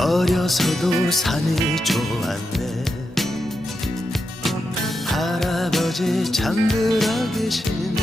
어려서도 산이 좋았네. 할아버지 잠들어 계신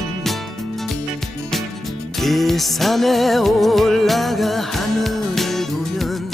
뒷산에 올라가 하늘을 보면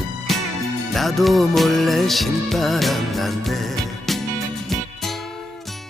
나도 몰래 신바람 났네.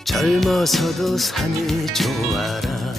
젊어서도 산이 좋아라.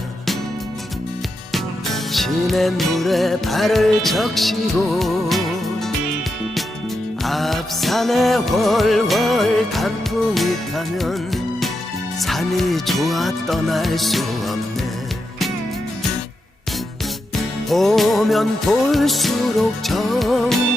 시냇물에 발을 적시고 앞산에 훨훨 단풍이 타면 산이 좋아 떠날 수 없네. 보면 볼수록 정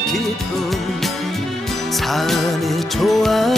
깊은 산이 좋아서